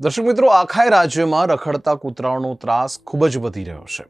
દર્શક મિત્રો, આખાય રાજ્યમાં રખડતા કૂતરાઓનો ત્રાસ ખૂબ જ વધી રહ્યો છે.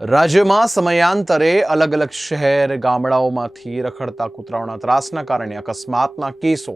રાજ્યમાં સમયાંતરે અલગ અલગ શહેર, ગામડાઓમાંથી રખડતા કૂતરાઓના ત્રાસના કારણે અકસ્માતના કેસો,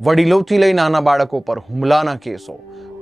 વડીલોથી લઈ નાના બાળકો પર હુમલાના કેસો,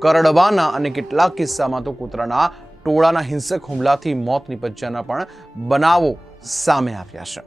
કરડવાના અને કેટલાક કિસ્સામાં તો કૂતરાના ટોળાના હિંસક હુમલાથી મોત નિપજ્યાના પણ બનાવો સામે આવ્યા છે.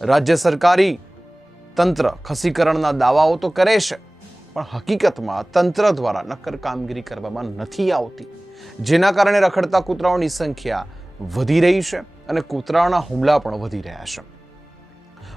રાજ્ય સરકારી તંત્ર ખસીકરણના દાવાઓ તો કરે છે પણ હકીકતમાં તંત્ર દ્વારા નક્કર કામગીરી કરવામાં નથી આવતી. જેના કારણે રખડતા કૂતરાઓની સંખ્યા વધી રહી છે અને કૂતરાઓના હુમલા પણ વધી રહ્યા છે.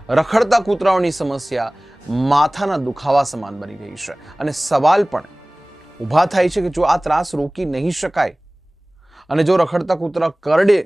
રખડતા કૂતરાઓની સમસ્યા માથાના દુખાવા સમાન બની રહી છે અને સવાલ પણ ઊભા થાય છે કે જો આ ત્રાસ રોકી નહીં શકાય અને જો રખડતા કૂતરા કરડે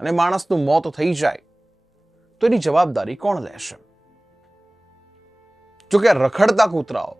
અને માણસનું મોત થઈ જાય, તો એની જવાબદારી કોણ લેશે? જો કે રખડતા કૂતરાઓ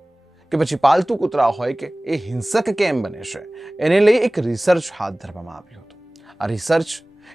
કે પછી પાલતુ કૂતરા હોય કે એ હિંસક કેમ બને છે? એને લઈ એક રિસર્ચ હાથ ધરવામાં આવ્યું હતું. આ research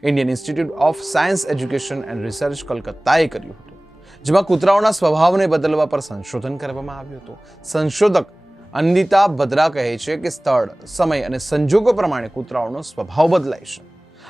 Indian institute of science education and research કલકત્તાએ કર્યું હતું. જેમાં કૂતરાઓના સ્વભાવને બદલવા પર સંશોધન કરવામાં આવ્યું હતું. સંશોધક અનિતા ભદ્રા કહે છે કે સ્થળ, સમય અને સંજોગો પ્રમાણે કૂતરાઓનો સ્વભાવ બદલાય છે.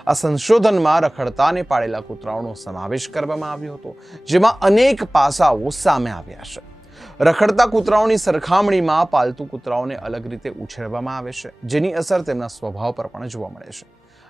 આ સંશોધનમાં રખડતાને પાળેલા કૂતરાઓનો સમાવેશ કરવામાં આવ્યો હતો, જેમાં અનેક પાસાઓ સામે આવ્યા છે. રખડતા કૂતરાઓની સરખામણીમાં પાલતુ કૂતરાઓને અલગ રીતે ઉછેરવામાં આવે છે, જેની અસર તેમના સ્વભાવ પર પણ જોવા મળે છે.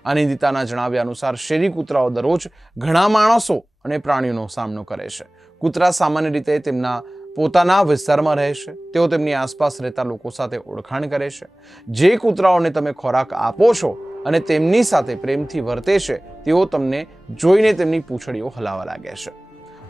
અનિંદિતાના જણાવ્યા અનુસાર, શેરી કૂતરાઓ દરરોજ ઘણા માણસો અને પ્રાણીઓનો સામનો કરે છે. કૂતરા સામાન્ય રીતે તેમના પોતાના વિસ્તારમાં રહે છે. તેઓ તેમની આસપાસ રહેતા લોકો સાથે ઓળખાણ કરે છે. જે કૂતરાઓને તમે ખોરાક આપો છો અને તેમની સાથે પ્રેમથી વર્તે છે, તેઓ તમને જોઈને તેમની પૂંછડીઓ હલાવવા લાગે છે.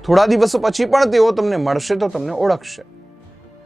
થોડા દિવસો પછી પણ તેઓ તમને મળશે તો તમને ઓળખશે.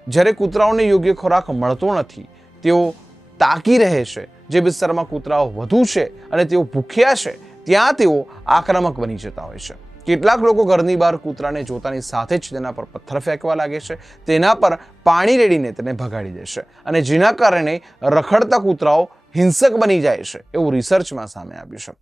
જ્યારે કૂતરાઓને યોગ્ય ખોરાક મળતો નથી, તેઓ તાકી રહે છે. જે વિસ્તારમાં કૂતરાઓ વધુ છે અને તેઓ ભૂખ્યા છે, ત્યાં તેઓ આક્રમક બની જતા હોય છે. કેટલાક લોકો ઘરની બહાર કૂતરાને જોતાની સાથે જ તેના પર પથ્થર ફેંકવા લાગે છે, તેના પર પાણી રેડીને તેને ભગાડી દેશે અને જેના કારણે રખડતા કૂતરાઓ હિંસક બની જાય છે એવું રિસર્ચમાં સામે આવ્યું છે.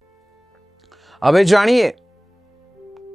હવે જાણીએ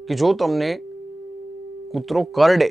કે જો તમને કૂતરો કરડે,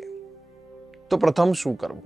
તો પ્રથમ શું કરવું?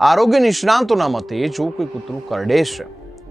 આરોગ્ય નિષ્ણાંતોના મતે જો કોઈ કૂતરું કરડે છે,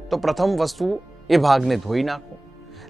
તો પ્રથમ વસ્તુ એ ભાગને ધોઈ નાખો.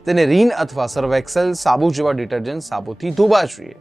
તેને રીન અથવા સર્વેક્સેલ સાબુ જેવા ડિટર્જન્ટ સાબુથી ધોવા જોઈએ.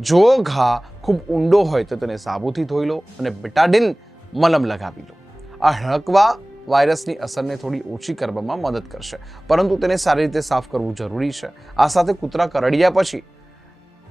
જો ઘા ખૂબ ઊંડો હોય, તો તેને સાબુથી ધોઈ લો અને બેટાડિન મલમ લગાવી લો. આ હળકવા વાયરસની અસરને થોડી ઓછી કરવામાં મદદ કરશે, પરંતુ તેને સારી રીતે સાફ કરવું જરૂરી છે. આ સાથે કૂતરા કરડ્યા પછી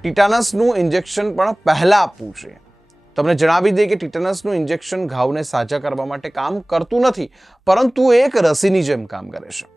ટીટાનસનું ઇન્જેક્શન પણ પહેલાં આપવું જોઈએ તમને જણાવી દઈએ કે ટીટનસનું ઇન્જેક્શન ઘાવને સાજા કરવા માટે કામ કરતું નથી, પરંતુ એક રસીની જેમ કામ કરે છે.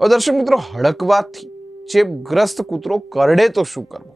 હવે દર્શક મિત્રો, હડકવાથી ચેપગ્રસ્ત કૂતરો કરડે તો શું કરવું?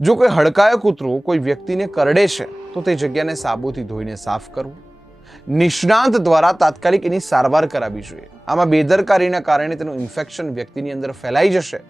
જો કોઈ હડકાયો કૂતરો કોઈ વ્યક્તિને કરડે છે, તો તે જગ્યાને સાબુથી ધોઈને સાફ કરવું. નિષ્ણાંત દ્વારા તાત્કાલિક એની સારવાર કરાવી જોઈએ. આમાં બેદરકારીના કારણે તેનું ઇન્ફેક્શન વ્યક્તિની અંદર ફેલાઈ જશે.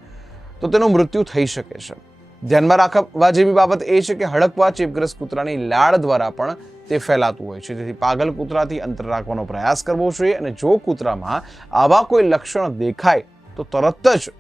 તો તેનું મૃત્યુ થઈ શકે છે. ધ્યાનમાં રાખવા જેવી બાબત એ છે કે હડકવા ચેપગ્રસ્ત કૂતરાની લાળ દ્વારા પણ તે ફેલાતું હોય છે. તેથી પાગલ કૂતરાથી અંતર રાખવાનો પ્રયાસ કરવો જોઈએ અને જો કૂતરામાં આવા કોઈ લક્ષણ દેખાય, તો તરત જ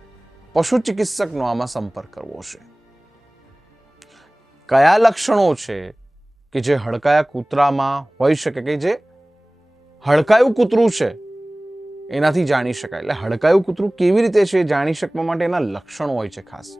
પશુ ચિકિત્સકનો આમાં સંપર્ક કરવો છે. કયા લક્ષણો છે કે જે હડકાયા કૂતરામાં હોઈ શકે કે જે હડકાયું કૂતરું છે? એનાથી જાણી શકાય. એટલે હડકાયું કૂતરું કેવી રીતે છે જાણી શકવા માટે એના લક્ષણો હોય છે ખાસ.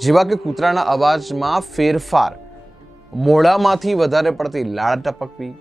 જેવા કે કૂતરાના અવાજમાં ફેરફાર, મોઢામાંથી વધારે પડતી લાળ ટપકવી,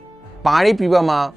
પાણી પીવામાં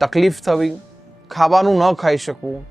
તકલીફ થવી, ખાવાનું ન ખાઈ શકવું,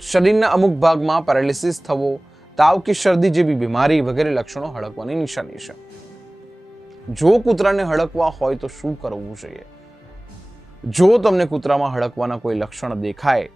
શરીરના અમુક ભાગમાં પેરાલિસિસ થવો, તાવ કે શરદી જેવી બીમારી વગેરે લક્ષણો હડકવાની નિશાની છે. જો કૂતરાને હડકવા હોય તો શું કરવું જોઈએ? જો તમને કૂતરામાં હડકવાના કોઈ લક્ષણ દેખાય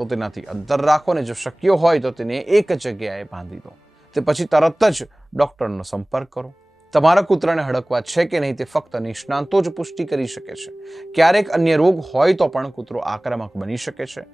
તો તેનાથી અંતર રાખો ને જો શક્ય હોય તો તેને એક જગ્યાએ બાંધી દો. તે પછી તરત જ ડૉક્ટરનો સંપર્ક કરો. તમારા કૂતરાને હડકવા છે કે નહીં તે ફક્ત નિષ્ણાંતો જ પુષ્ટિ કરી શકે છે. ક્યારેક અન્ય રોગ હોય તો પણ કૂતરો આક્રમક બની શકે છે.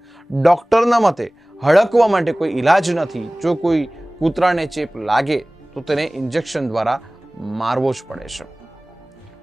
ડોક્ટરના મતે, હડકવા માટે કોઈ ઈલાજ નથી. જો કોઈ કૂતરાને ચેપ લાગે, તો તેને ઇન્જેક્શન દ્વારા મારવો જ પડે છે.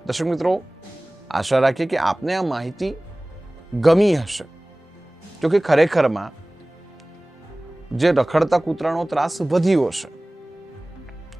દર્શક મિત્રો, આશા રાખીએ કે આપને આ માહિતી ગમી હશે. જો કે ખરેખરમાં જે રખડતા કૂતરાનો ત્રાસ વધ્યો છે,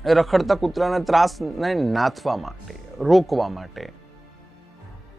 એ રખડતા કૂતરાના ત્રાસને નાથવા માટે, રોકવા માટે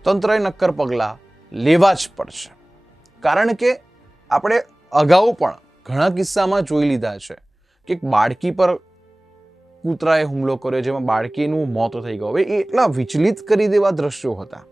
તંત્રએ નક્કર પગલાં લેવા જ પડશે. કારણ કે આપણે અગાઉ પણ ઘણા કિસ્સામાં જોઈ લીધા છે કે બાળકી પર કૂતરાએ હુમલો કર્યો, જેમાં બાળકીનું મોત થઈ ગયું. હવે એ એટલા વિચલિત કરી દેવા દ્રશ્યો હતા.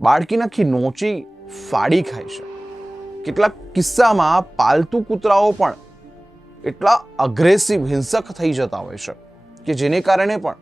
બાળકી નાખી નોચી ફાડી ખાય છે. કેટલાક કિસ્સામાં પાલતુ કૂતરાઓ પણ એટલા અગ્રેસિવ હિંસક થઈ જતા હોય છે કે જેને કારણે પણ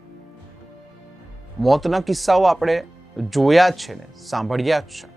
મોતના કિસ્સાઓ આપણે જોયા છે ને, સાંભળ્યા જ છે.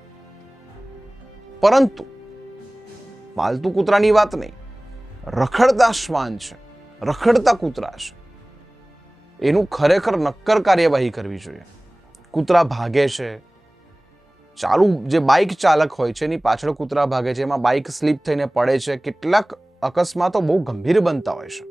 પરંતુ પાલતુ કૂતરાની વાત નહીં. રખડતા શ્વાન છે, રખડતા કૂતરા છે. એનું ખરેખર નક્કર કાર્યવાહી કરવી જોઈએ. કૂતરા ભાગે છે ચાલુ જે બાઇક ચાલક હોય છે, એની પાછળ કૂતરા ભાગે છે, એમાં બાઇક સ્લીપ થઈને પડે છે, કેટલાક અકસ્માતો બહુ ગંભીર બનતા હોય છે.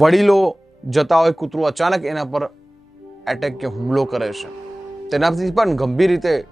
વડીલો જતા હોય કૂતરું અચાનક એના પર એટેક કે હુમલો કરે છે. તેનાથી પણ ગંભીર રીતે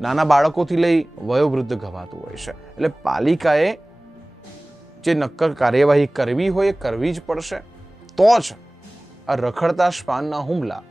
નાના બાળકોથી લઈ વયોવૃદ્ધ ગવાતું હોય છે. એટલે પાલિકાએ જે નક્કર કાર્યવાહી કરવી હોય એ કરવી જ પડશે. તો જ આ રખડતા શ્વાનના હુમલા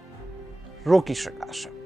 રોકી શકાશે.